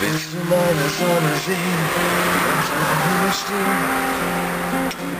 Willst du meine Sonne sehen und am Himmel stehen?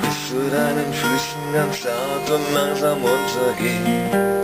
Bis zu deinen Füßen ganz zart und langsam untergehen.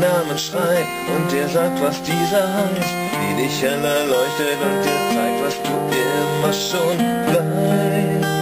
Namen schreit und dir sagt, was dieser heißt. Die dich hell erleuchtet und dir zeigt, was du immer schon weißt.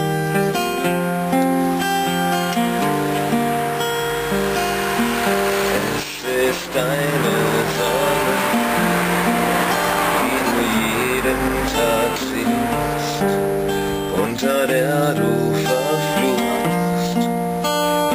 Der du verfluchst,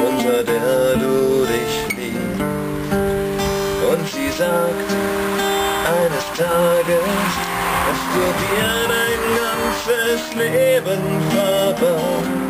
unter der du dich liebst. Und sie sagt eines Tages, dass du dir dein ganzes Leben verbaust.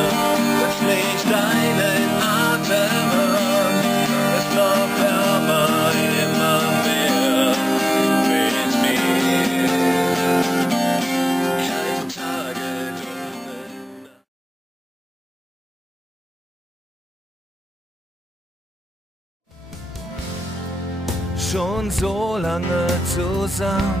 Schon so lange zusammen.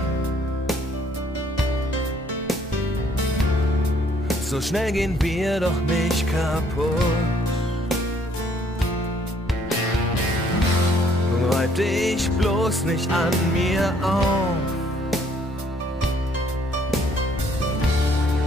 So schnell gehen wir doch nicht kaputt. Reib dich bloß nicht an mir auf.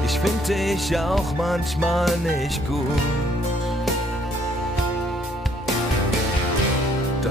Ich find dich auch manchmal nicht gut.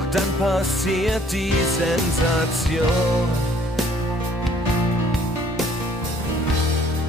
Doch dann passiert die Sensation.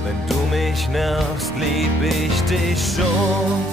Wenn du mich nervst, lieb ich dich schon.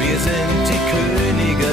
Wir sind die Könige.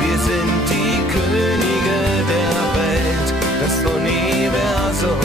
Wir sind die Könige der Welt. Das Universum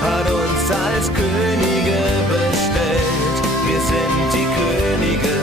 hat uns als Könige bestellt. Wir sind die Könige.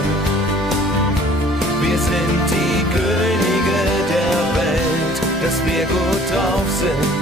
Sind die Könige der Welt, dass wir gut drauf sind,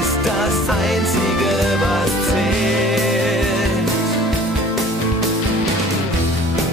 ist das Einzige, was zählt.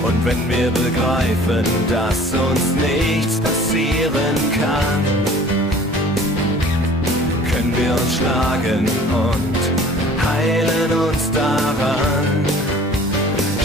Und wenn wir begreifen, dass uns nichts passieren kann, können wir uns schlagen und heilen uns daran.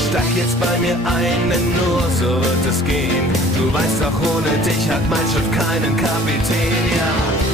Steig jetzt bei mir ein, denn nur so wird es gehen. Du weißt doch, ohne dich hat mein Schiff keinen Kapitän, ja.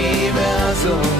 Universum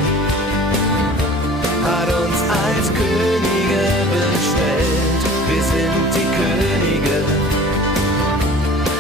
hat uns als Könige bestellt. Wir sind die Könige.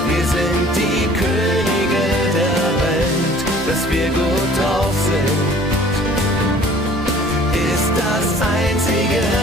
Wir sind die Könige der Welt. Dass wir gut drauf sind, ist das Einzige,